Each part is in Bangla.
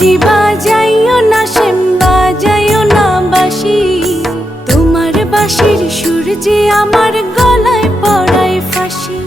বাঁশি বাজাইও না শ্যাম বাজাইও না বাঁশি তোমার বাঁশির সুর যে আমার গলায় পড়ায় ফাঁসি।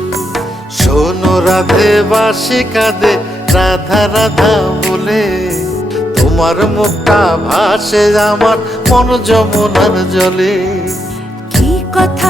শোনো রাধে বাঁশি কাঁদে রাধা রাধা বলে। তোমার মুখটা ভাসে আমার মন যমুনার জলে। কি কথা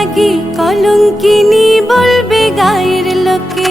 লাগি কলঙ্কিনী বলবে গায়ের লোকে।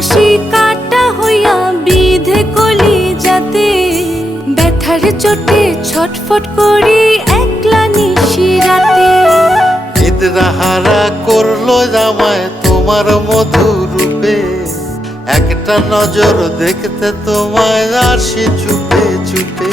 বাসি কাটা হইয়া বিধে কলি যাতে ব্যথার চোটে ছটফট করি একলা নিশিরাতে। নিদ্রাহারা করল জামায় তোমার মধু রূপে একটা নজর দেখতে তোমায় আসি চুপে চুপে।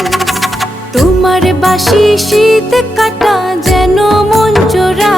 তোমার বাসি শীত কাটা যেন মঞ্জরা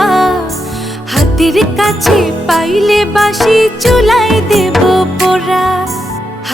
হাতের কাছে পাইলে বাসি পোড়া